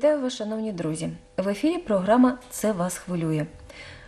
Вітаю вас, шановні друзі. В ефірі програма Це вас хвилює.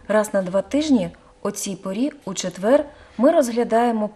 Раз на два тижні о цій порі, у четвер, ми розглядаємо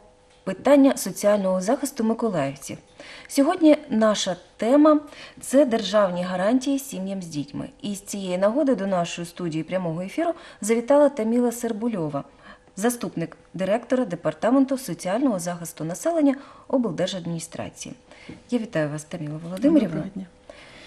питання соціального захисту миколаївців. Сьогодні наша тема це державні гарантії сім'ям з дітьми. І з цієї нагоди до нашої студії прямого ефіру завітала Таміла Сербульова, заступник директора департаменту соціального захисту населення облдержадміністрації. Я вітаю вас, Таміла Володимирівна. Доброго дня.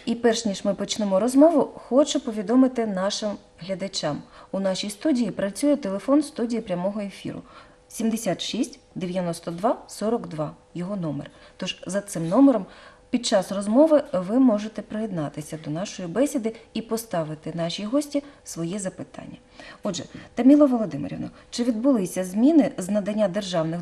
І перш ніж ми почнемо розмову, хочу повідомити нашим глядачам. У нашій студії працює телефон студії прямого ефіру 76 92 42, його номер. Тож за цим номером під час розмови ви можете приєднатися до нашої бесіди і поставити нашій гості свої запитання. Отже, Таміла Володимирівна, чи відбулися зміни з надання державних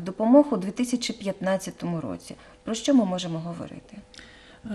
допомог у 2015 році? Про що ми можемо говорити?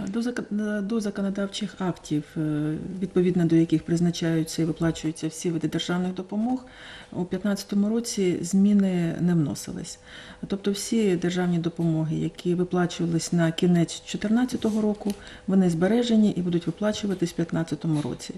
До, зак- до законодавчих актів, е, відповідно до яких призначаються і виплачуються всі види державних допомог, у 2015 році зміни не вносились. Тобто всі державні допомоги, які виплачувались на кінець 2014 року, вони збережені і будуть виплачуватись в 2015 році.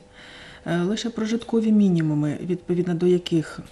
Е, Лише прожиткові мінімуми, відповідно до яких е,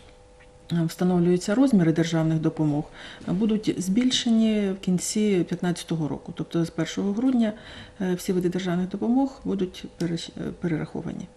встановлюються розміри державних допомог, будуть збільшені в кінці 2015 року. Тобто з 1 грудня е, всі види державних допомог будуть е, перераховані.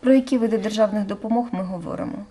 Про які види державних допомог ми говоримо?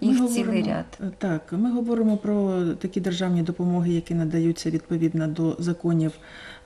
Ми Їх говоримо- цілий ряд. е, Так, ми говоримо про такі державні допомоги, які надаються відповідно до законів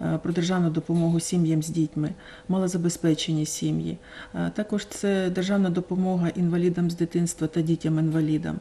е, про державну допомогу сім'ям з дітьми, малозабезпечені сім'ї. Е, Також це державна допомога інвалідам з дитинства та дітям-інвалідам,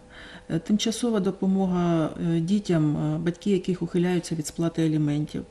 тимчасова допомога дітям, батьки яких ухиляються від сплати аліментів.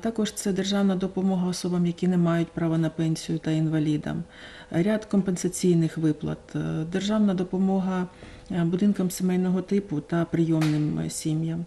Також це державна допомога особам, які не мають права на пенсію та інвалідам, ряд компенсаційних виплат, е, державна допомога е, будинкам сімейного типу та прийомним е, сім'ям.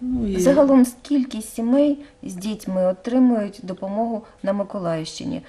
Ну, і... Загалом скільки сімей з дітьми отримують допомогу на Миколаївщині?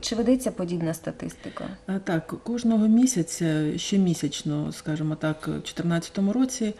Чи ведеться подібна статистика? Так, кожного місяця, щомісячно, скажімо так, у 2014 році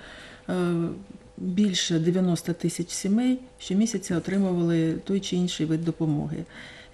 більше 90 тисяч сімей щомісяця отримували той чи інший вид допомоги.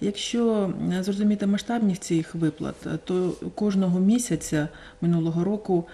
Якщо е, зрозуміти масштабність цих виплат, е, то кожного місяця минулого року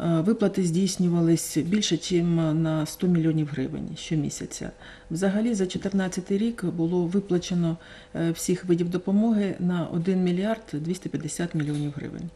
е, виплати здійснювались більше, ніж на 100 мільйонів гривень щомісяця. Взагалі за 2014 рік було виплачено всіх видів допомоги на 1 мільярд 250 мільйонів гривень.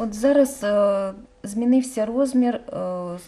От зараз е, змінився розмір е,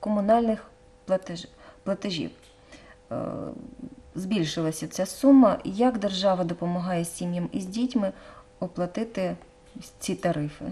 комунальних платеж, платежів. Е, збільшилася ця сума. Як держава допомагає сім'ям із дітьми оплатити ці тарифи?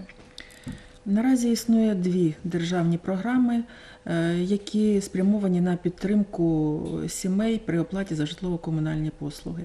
Наразі існує дві державні програми, е, які спрямовані на підтримку сімей при оплаті за житлово-комунальні послуги.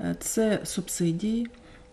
Е, Це субсидії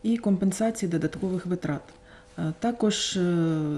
і компенсації додаткових витрат. Е, Також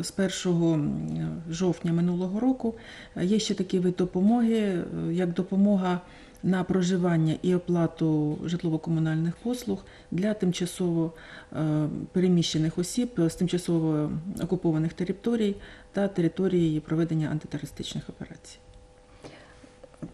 з 1 жовтня минулого року є ще такий вид допомоги, як допомога на проживання і оплату житлово-комунальних послуг для тимчасово е, переміщених осіб з тимчасово окупованих територій та території проведення антитерористичних операцій.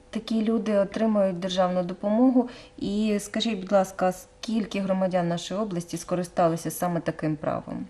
Такі люди отримують державну допомогу. І скажіть, будь ласка, скільки громадян нашої області скористалися саме таким правом?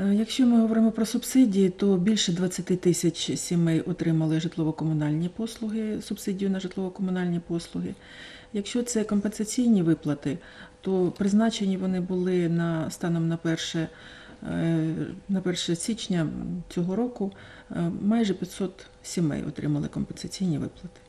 Е, Якщо ми говоримо про субсидії, то більше 20 тисяч сімей отримали житлово-комунальні послуги, субсидію на житлово-комунальні послуги. Якщо це компенсаційні виплати, то призначені вони були на станом на 1, е, на 1 січня цього року. е, Майже 500 сімей отримали компенсаційні виплати.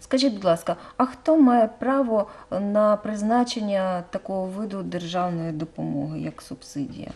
Скажіть, будь ласка, а хто має право на призначення такого виду державної допомоги, як субсидія?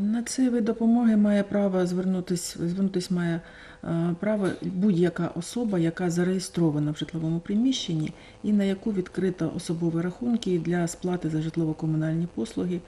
На цей вид допомоги має право звернутись, звернутись має е, право будь-яка особа, яка зареєстрована в житловому приміщенні і на яку відкрито особові рахунки для сплати за житлово-комунальні послуги е,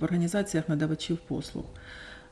в організаціях надавачів послуг.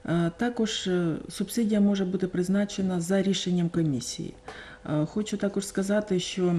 Е, Також субсидія може бути призначена за рішенням комісії. Хочу також сказати, що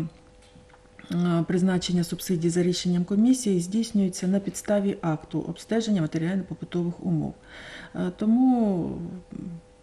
Призначення субсидій за рішенням комісії здійснюється на підставі акту обстеження матеріально-побутових умов. Е, Тому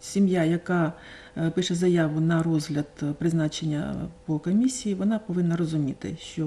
сім'я, яка е, пише заяву на розгляд е, призначення по комісії, вона повинна розуміти, що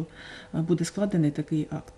е, буде складений такий акт.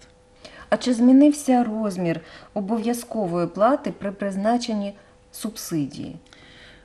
А чи змінився розмір обов'язкової плати при призначенні субсидії?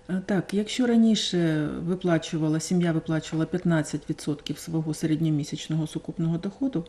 Е, Так, якщо раніше виплачувала сім'я виплачувала 15% свого середньомісячного сукупного доходу,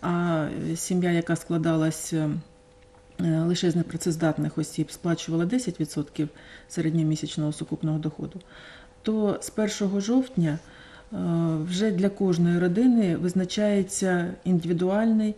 а е, сім'я, яка складалась е, е, лише з непрацездатних осіб, сплачувала 10% середньомісячного сукупного доходу, то з 1 жовтня вже для кожної родини визначається індивідуальний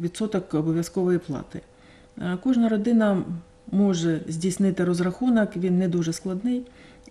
відсоток обов'язкової плати. Кожна родина може здійснити розрахунок, він не дуже складний,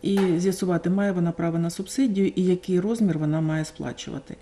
і з'ясувати, має вона право на субсидію і який розмір вона має сплачувати.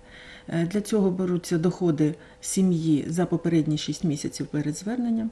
Е, Для цього беруться доходи сім'ї за попередні 6 місяців перед зверненням.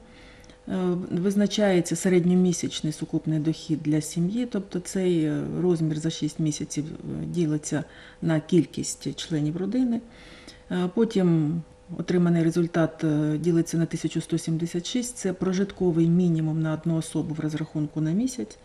Е, Визначається середньомісячний сукупний дохід для сім'ї, тобто цей е, розмір за 6 місяців ділиться на кількість членів родини. Потім отриманий результат е, ділиться на 1176, це прожитковий мінімум на одну особу в розрахунку на місяць.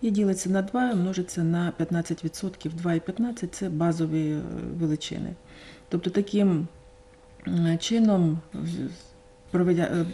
І ділиться на 2 і множиться на 15%. 2,15 це базові е, величини. Тобто таким чином е,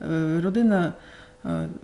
е, родина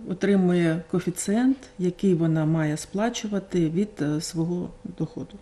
отримує коефіцієнт, який вона має сплачувати від свого доходу.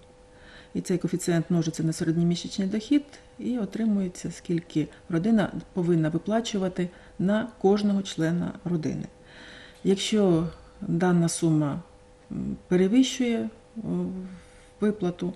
І цей коефіцієнт множиться на середньомісячний дохід і отримується, скільки родина повинна виплачувати на кожного члена родини. Якщо дана сума перевищує виплату,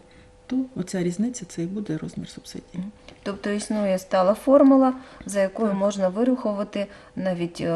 то оця різниця це і буде розмір субсидії. Тобто існує стала формула, за якою Так. можна вираховувати навіть е,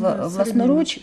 вла- власноруч, е,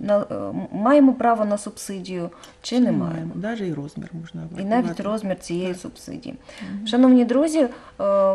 на- е, маємо право на субсидію чи не маємо. Навіть і розмір можна І навіть розмір цієї субсидії. Шановні друзі,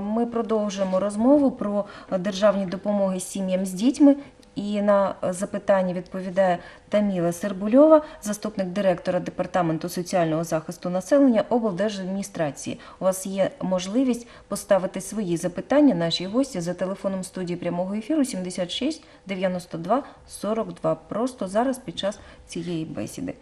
ми продовжуємо розмову про державні допомоги сім'ям з дітьми. І на запитання відповідає Таміла Сербульова, заступник директора департаменту соціального захисту населення облдержадміністрації. У вас є можливість поставити свої запитання нашій гості за телефоном студії прямого ефіру 76 92 42. Просто зараз під час цієї бесіди.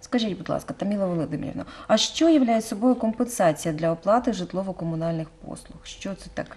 Скажіть, будь ласка, Таміла Володимирівна, а що є собою компенсація для оплати житлово-комунальних послуг? Що це таке?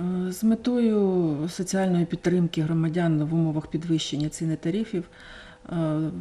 Е, З метою соціальної підтримки громадян в умовах підвищення ціни тарифів е,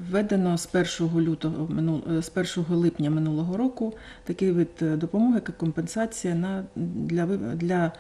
введено з 1 лютого е, з 1 липня минулого року такий вид допомоги, як компенсація на для для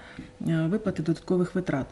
виплати додаткових витрат.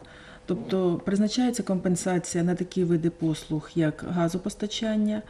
Тобто призначається компенсація на такі види послуг, як газопостачання,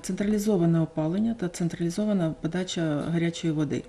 централізоване опалення та централізована подача гарячої води.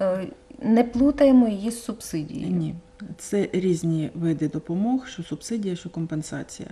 Е, Не плутаємо її з субсидією. Ні, це різні види допомог, що субсидія, що компенсація.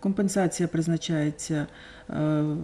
Компенсація призначається е, е,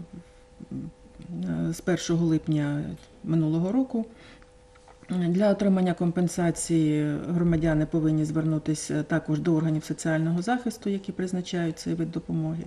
з 1 липня минулого року. Для отримання компенсації громадяни повинні звернутися також до органів соціального захисту, які призначають цей вид допомоги,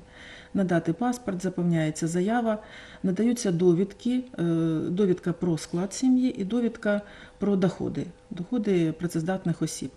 надати паспорт, заповняється заява, надаються довідки, е, довідка про склад сім'ї і довідка про доходи, доходи працездатних осіб.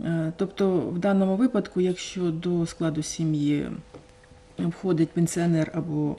Е, Тобто, в даному випадку, якщо до складу сім'ї входить пенсіонер або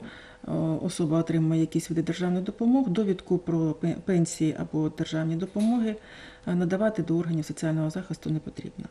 особа отримує якісь види державних допомог, довідку про пенсії або державні допомоги е, надавати до органів соціального захисту не потрібно.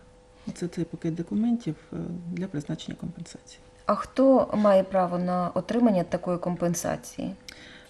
Це цей пакет документів е, для призначення компенсації. А хто має право на отримання такої компенсації?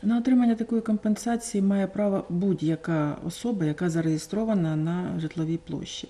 На отримання такої компенсації має право будь-яка особа, яка зареєстрована на житловій площі.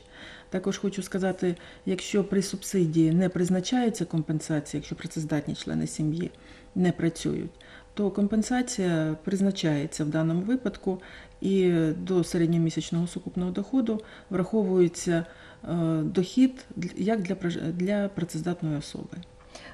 Також хочу сказати, якщо при субсидії не призначається компенсація, якщо працездатні члени сім'ї не працюють, то компенсація призначається в даному випадку і до середньомісячного сукупного доходу враховується е, дохід для- як для, для працездатної особи.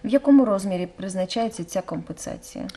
В якому розмірі призначається ця компенсація?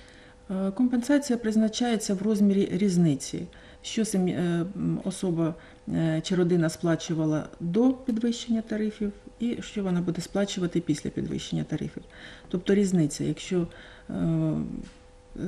Е, Компенсація призначається в розмірі різниці, що е, особа е, чи родина сплачувала до підвищення тарифів, і що вона буде сплачувати після підвищення тарифів. Тобто різниця, якщо е,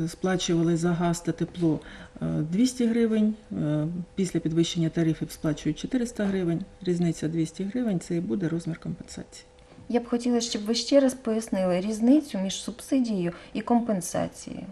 сплачували за газ та тепло е, 200 гривень, після підвищення тарифів сплачують 400 гривень, різниця 200 гривень це і буде розмір компенсації. Я б хотіла, щоб ви ще раз пояснили різницю між субсидією і компенсацією.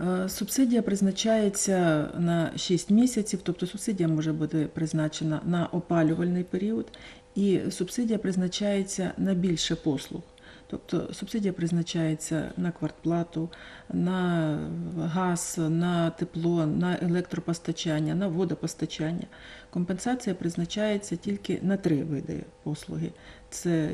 Е, Субсидія призначається на 6 місяців, тобто субсидія може бути призначена на опалювальний період і субсидія призначається на більше послуг. Тобто субсидія призначається на квартплату, на газ, на тепло, на електропостачання, на водопостачання. Компенсація призначається тільки на три види послуги: це,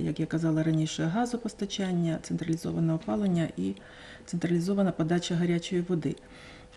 як я казала раніше, газопостачання, централізоване опалення і централізована подача гарячої води.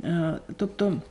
Е, Тобто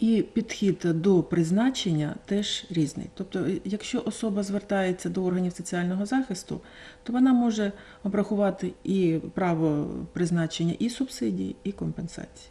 і підхід до призначення теж різний. Тобто, е, якщо особа звертається до органів соціального захисту, то вона може обрахувати і право призначення і субсидій, і компенсації.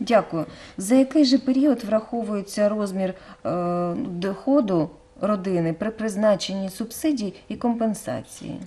Дякую. За який же період враховується розмір е, доходу родини при призначенні субсидій і компенсації?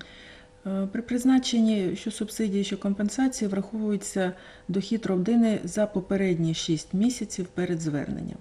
Е, При призначенні що субсидії, що компенсації враховується дохід родини за попередні 6 місяців перед зверненням.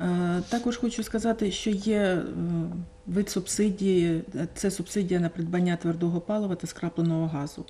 Е, Також хочу сказати, що є е, вид субсидії, це субсидія на придбання твердого палива та скрапленого газу.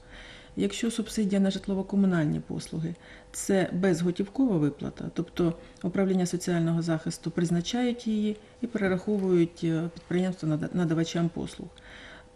Якщо субсидія на житлово-комунальні послуги, це безготівкова виплата, тобто управління соціального захисту призначають її і перераховують підприємствам нада- надавачам послуг.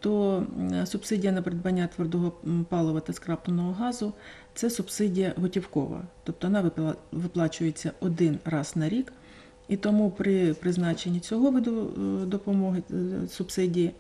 То субсидія на придбання твердого палива та скрапленого газу це субсидія готівкова, тобто вона виплачується один раз на рік, і тому при призначенні цього виду е, допомоги е, субсидії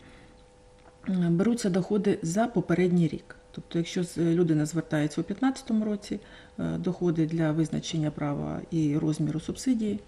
беруться доходи за попередній рік. Тобто, якщо людина звертається у 2015 році, е, доходи для визначення права і розміру субсидії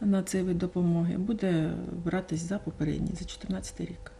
на цей вид допомоги буде братись за попередній, за 2014 рік.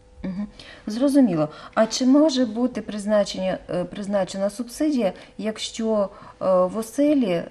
Зрозуміло. А чи може бути призначення, е, призначена субсидія, якщо е, в оселі е,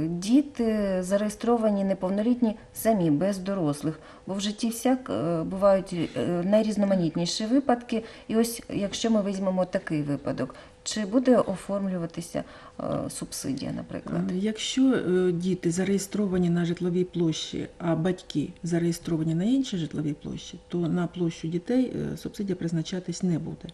діти зареєстровані неповнолітні самі, без дорослих? Бо в житті всяк бувають найрізноманітніші випадки. І ось якщо ми візьмемо такий випадок, чи буде оформлюватися е, субсидія, наприклад? Е, Якщо е, діти зареєстровані на житловій площі, а батьки зареєстровані на іншій житловій площі, то на площу дітей субсидія призначатись не буде.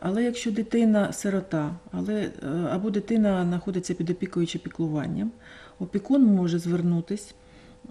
Але якщо дитина сирота, але, або дитина знаходиться під опікою чи піклуванням, опікун може звернутись,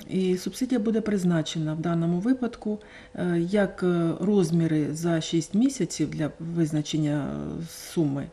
і субсидія буде призначена в даному випадку е, як е, розміри за 6 місяців для визначення е, суми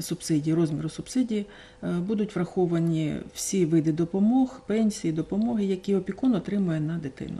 субсидії, розміру субсидії, будуть враховані всі види допомог, пенсії, допомоги, які опікун отримує на дитину.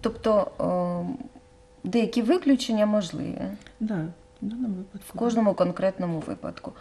Тобто деякі виключення можливі. Да, в даному випадку. В кожному конкретному випадку.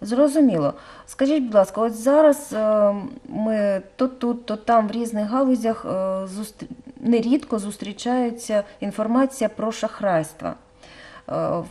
Зрозуміло. Скажіть, будь ласка, от зараз е, ми то тут, то там в різних галузях е, нерідко зустрічається інформація про шахрайства. Е,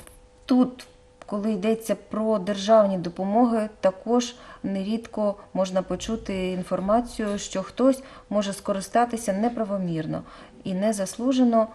Тут, коли йдеться про державні допомоги, також нерідко можна почути інформацію, що хтось може скористатися неправомірно і незаслужено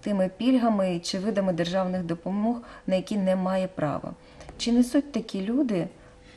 тими пільгами чи видами державних допомог, на які не має права. Чи несуть такі люди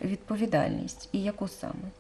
відповідальність і яку саме?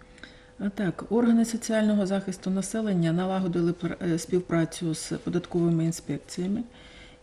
Так, органи соціального захисту населення налагодили е, співпрацю з податковими інспекціями.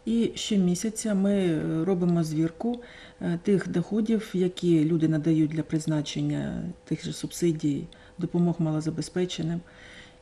І щомісяця ми е, робимо звірку е, тих доходів, які люди надають для призначення тих же субсидій, допомог малозабезпеченим,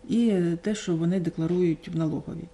і те, що вони декларують в налоговій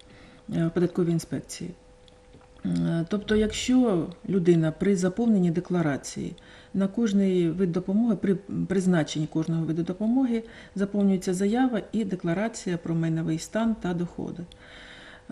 е, в податковій інспекції. Е, Тобто, якщо людина при заповненні декларації на кожний вид допомоги, при призначенні кожного виду допомоги заповнюється заява і декларація про майновий стан та доходи.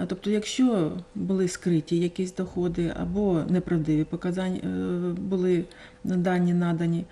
Тобто, якщо були скриті якісь доходи або неправдиві показання е, були дані надані,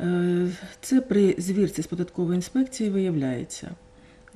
е, це при звірці з податкової інспекції виявляється.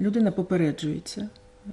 Людина попереджується.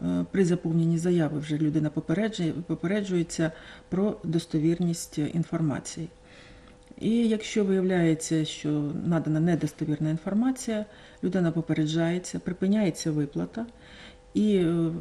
Е, При заповненні заяви вже людина попереджує- попереджується про достовірність інформації. І якщо виявляється, що надана недостовірна інформація, людина попереджається, припиняється виплата, і е,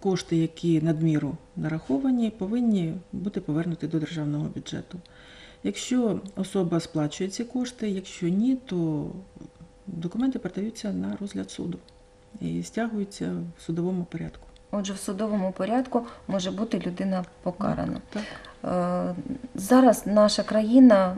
кошти, які надміру нараховані, повинні бути повернуті до державного бюджету. Якщо особа сплачує ці кошти, якщо ні, то документи передаються на розгляд суду і стягуються в судовому порядку. Отже, в судовому порядку може бути людина покарана. Так. Е, Зараз наша країна,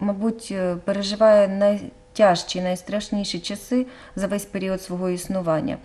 мабуть, е, переживає найтяжчі, найстрашніші часи за весь період свого існування.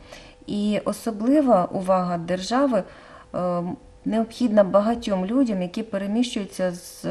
І особлива увага держави е, необхідна багатьом людям, які переміщуються з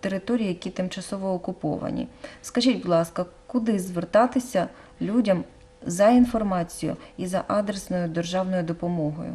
території, які тимчасово окуповані. Скажіть, будь ласка, куди звертатися людям за інформацією і за адресною державною допомогою?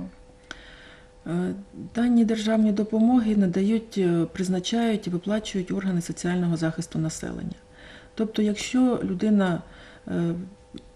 Е, Дані державні допомоги надають, е, призначають і виплачують органи соціального захисту населення. Тобто, якщо людина е,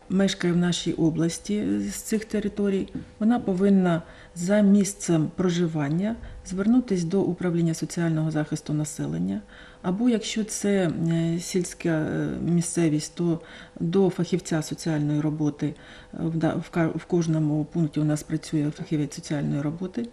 мешкає в нашій області з цих територій, вона повинна за місцем проживання звернутися до управління соціального захисту населення, або якщо це е, сільська е, місцевість, то до фахівця соціальної роботи е, в кожному пункті у нас працює фахівець соціальної роботи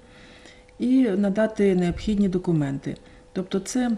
і надати необхідні документи. Тобто, це,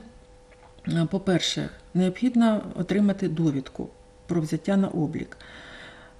по-перше, необхідно отримати довідку про взяття на облік.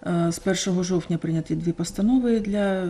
Е, З 1 жовтня прийняті дві постанови для е,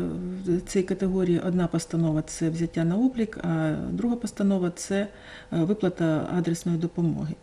цієї категорії. Одна постанова це взяття на облік, а друга постанова це е, виплата адресної допомоги.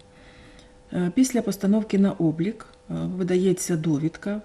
Після постановки на облік видається довідка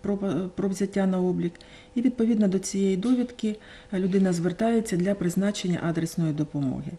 про, взяття на облік, і відповідно до цієї довідки людина звертається для призначення адресної допомоги.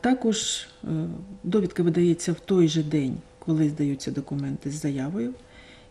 Також довідка видається в той же день, коли здаються документи з заявою.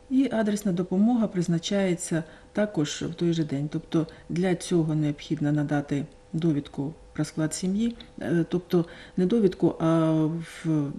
І адресна допомога призначається також в той же день. Тобто для цього необхідно надати довідку про склад сім'ї, Е, тобто не довідку, а в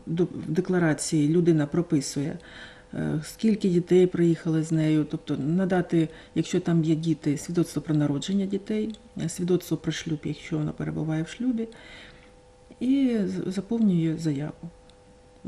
декларації людина прописує, е, скільки дітей приїхали з нею, тобто надати, якщо там є діти, свідоцтво про народження дітей, е, свідоцтво про шлюб, якщо вона перебуває в шлюбі, і заповнює заяву.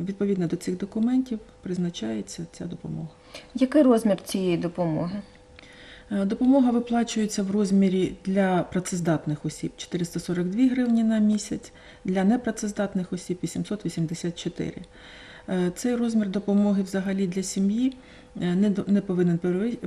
Відповідно до цих документів призначається ця допомога. Який розмір цієї допомоги? Е, Допомога виплачується в розмірі для працездатних осіб 442 гривні на місяць, для непрацездатних осіб 884. Е, Цей розмір допомоги взагалі для сім'ї е, не повинен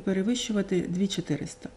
перевищувати 2400.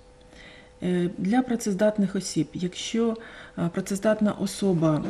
Е, Для працездатних осіб, якщо е, працездатна особа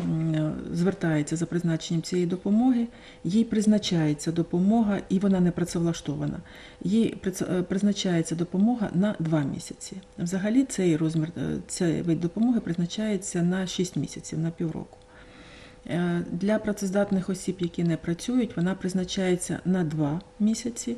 звертається за призначенням цієї допомоги, їй призначається допомога і вона не працевлаштована. Їй е, призначається допомога на 2 місяці. Взагалі цей розмір, цей вид допомоги призначається на 6 місяців, на півроку. Е, Для працездатних осіб, які не працюють, вона призначається на 2 місяці.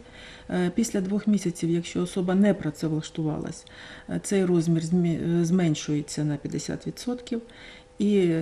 Е, Після двох місяців, якщо особа не працевлаштувалась, е, цей розмір зменшується на 50%. І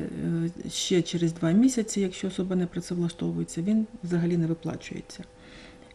ще через 2 місяці, якщо особа не працевлаштовується, він взагалі не виплачується.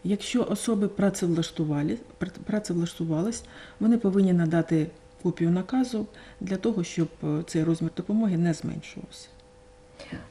Якщо особи працевлаштували, працевлаштувались, вони повинні надати копію наказу для того, щоб цей розмір допомоги не зменшувався.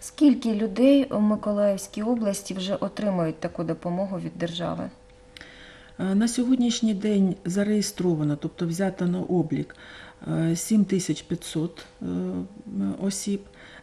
Скільки людей у Миколаївській області вже отримують таку допомогу від держави? Е, На сьогоднішній день зареєстровано, тобто взято на облік е, 7500 е, осіб.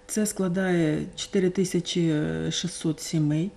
Це складає 4600 сімей.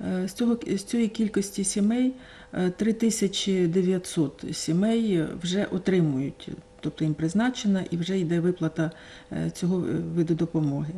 Е, З, цього, з цієї кількості сімей е, 3900 сімей вже отримують, тобто їм призначена і вже йде виплата е, цього виду допомоги.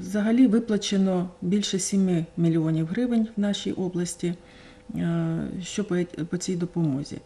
Взагалі виплачено більше 7 мільйонів гривень в нашій області, е, що по, цій допомозі.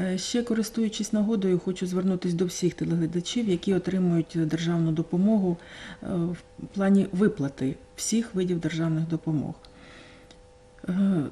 Е, Ще користуючись нагодою, хочу звернутися до всіх телеглядачів, які отримують державну допомогу е, в плані виплати всіх видів державних допомог.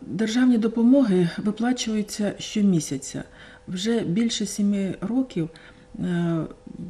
Державні допомоги виплачуються щомісяця. Вже більше семи років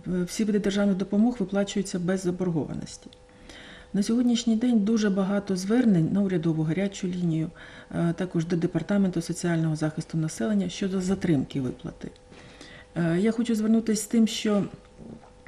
всі види державних допомог виплачуються без заборгованості. На сьогоднішній день дуже багато звернень на урядову гарячу лінію, е, також до Департаменту соціального захисту населення щодо затримки виплати. Е, Я хочу звернутися з тим, що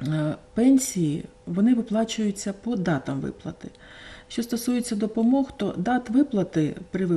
е, пенсії вони виплачуються по датам виплати. Що стосується допомог, то дат виплати при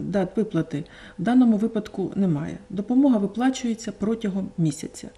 дат виплати в даному випадку немає. Допомога виплачується протягом місяця.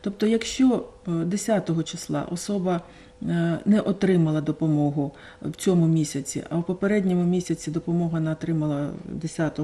Тобто, якщо е, 10 числа особа е, не отримала допомогу в цьому місяці, а в попередньому місяці допомогу вона отримала 10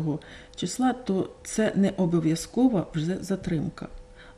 числа, то це не обов'язкова вже затримка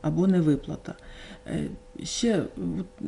або невиплата. Е, Ще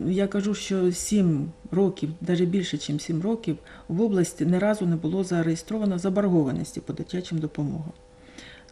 я кажу, що 7 років, навіть більше, ніж 7 років, в області ні разу не було зареєстровано заборгованості по дитячим допомогам.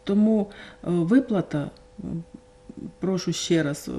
Тому е, виплата прошу ще раз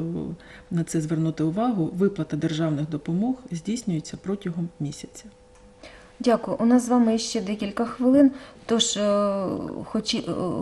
на це звернути увагу. Виплата державних допомог здійснюється протягом місяця. Дякую. У нас з вами ще декілька хвилин. Тож е, е,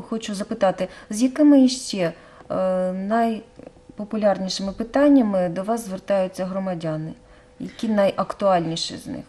хочу запитати, з якими ще е, найпопулярнішими питаннями до вас звертаються громадяни? Які найактуальніші з них?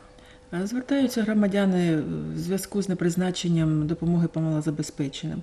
Е, Звертаються громадяни в зв'язку з непризначенням допомоги по малозабезпеченим.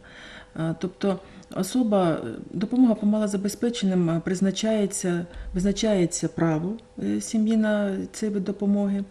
Е, Тобто особа, допомога по малозабезпеченим е, призначається, визначається право е, сім'ї на цей вид допомоги.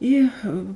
І е,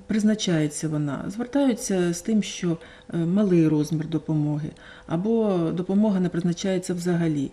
призначається вона. Звертаються з тим, що малий розмір допомоги, або допомога не призначається взагалі.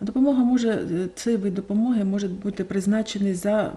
Допомога може, цей вид допомоги може бути призначений за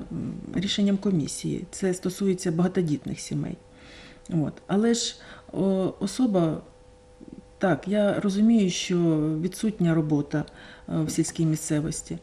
рішенням комісії. Це стосується багатодітних сімей. От. Але ж особа, так, я розумію, що відсутня робота е, в сільській місцевості.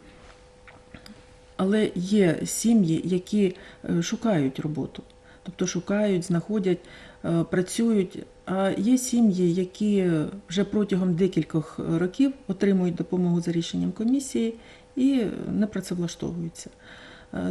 Але є сім'ї, які е, шукають роботу, тобто шукають, знаходять, е, працюють. А є сім'ї, які вже протягом декількох років отримують допомогу за рішенням комісії і не працевлаштовуються.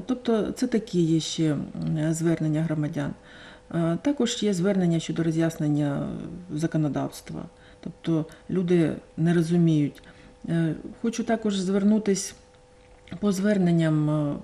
Тобто це такі є ще звернення громадян. Також є звернення щодо роз'яснення законодавства. Тобто люди не розуміють. Е, Хочу також звернутись по зверненням е,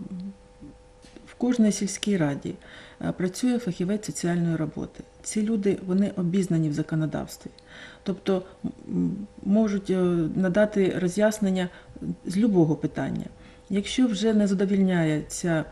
в кожній сільській раді е, працює фахівець соціальної роботи. Ці люди вони обізнані в законодавстві, тобто можуть надати роз'яснення з любого питання. Якщо вже не задовільняє ця е,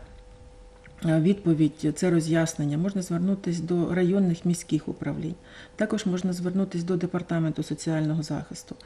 відповідь, це роз'яснення, можна звернутися до районних міських управлінь. Також можна звернутися до департаменту соціального захисту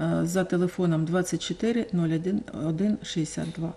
е, за телефоном 24 01 1 62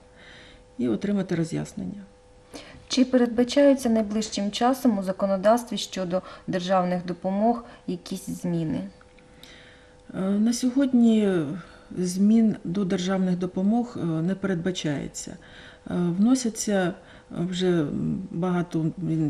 і отримати роз'яснення. Чи передбачаються найближчим часом у законодавстві щодо державних допомог якісь зміни? Е, На сьогодні змін до державних допомог е, не передбачається. Е, Вносяться вже багато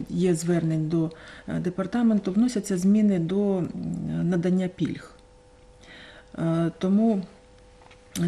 є звернень до е, департаменту, вносяться зміни до надання пільг. Е, Тому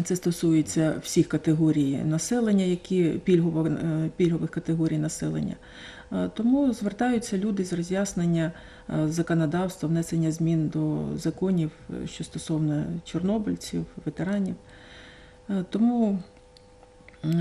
це стосується всіх категорій населення, які е, пільгових категорій населення. Тому звертаються люди з роз'яснення законодавства, внесення змін до законів, що стосовно чорнобильців, ветеранів. Тому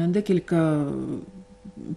декілька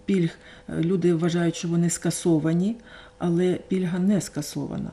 пільг е, люди вважають, що вони скасовані, але пільга не скасована.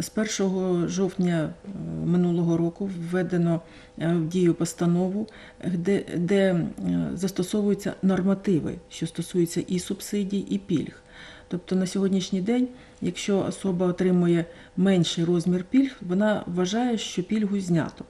З 1 жовтня е, минулого року введено е, в дію постанову, де, де застосовуються нормативи, що стосуються і субсидій, і пільг. Тобто на сьогоднішній день, якщо особа отримує менший розмір пільг, вона вважає, що пільгу знято.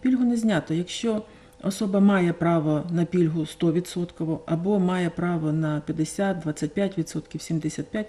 Пільгу не знято, якщо особа має право на пільгу 100% або має право на 50, 25%, 75%, е,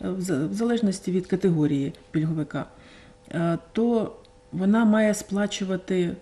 в залежності від категорії пільговика, е, то вона має сплачувати,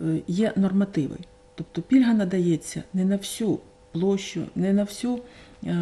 е, є нормативи. Тобто пільга надається не на всю площу, не на всю е,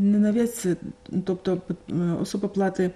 не на весь, тобто особа платить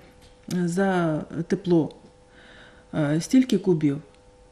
е, за тепло стільки кубів,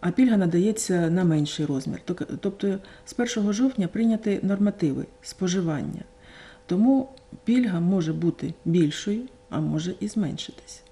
а пільга надається на менший розмір. Тобто з 1 жовтня прийняті нормативи споживання. Тому пільга може бути більшою, а може і зменшитись.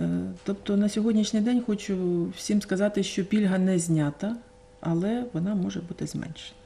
Е, Тобто на сьогоднішній день хочу всім сказати, що пільга не знята, але вона може бути зменшена.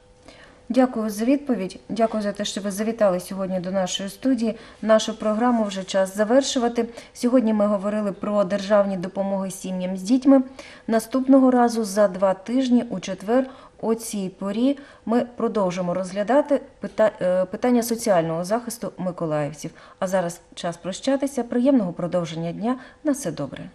Дякую за відповідь. Дякую за те, що ви завітали сьогодні до нашої студії. Нашу програму вже час завершувати. Сьогодні ми говорили про державні допомоги сім'ям з дітьми. Наступного разу за два тижні у четвер. О цій порі ми продовжимо розглядати е, питання соціального захисту миколаївців. А зараз час прощатися. Приємного продовження дня. На все добре.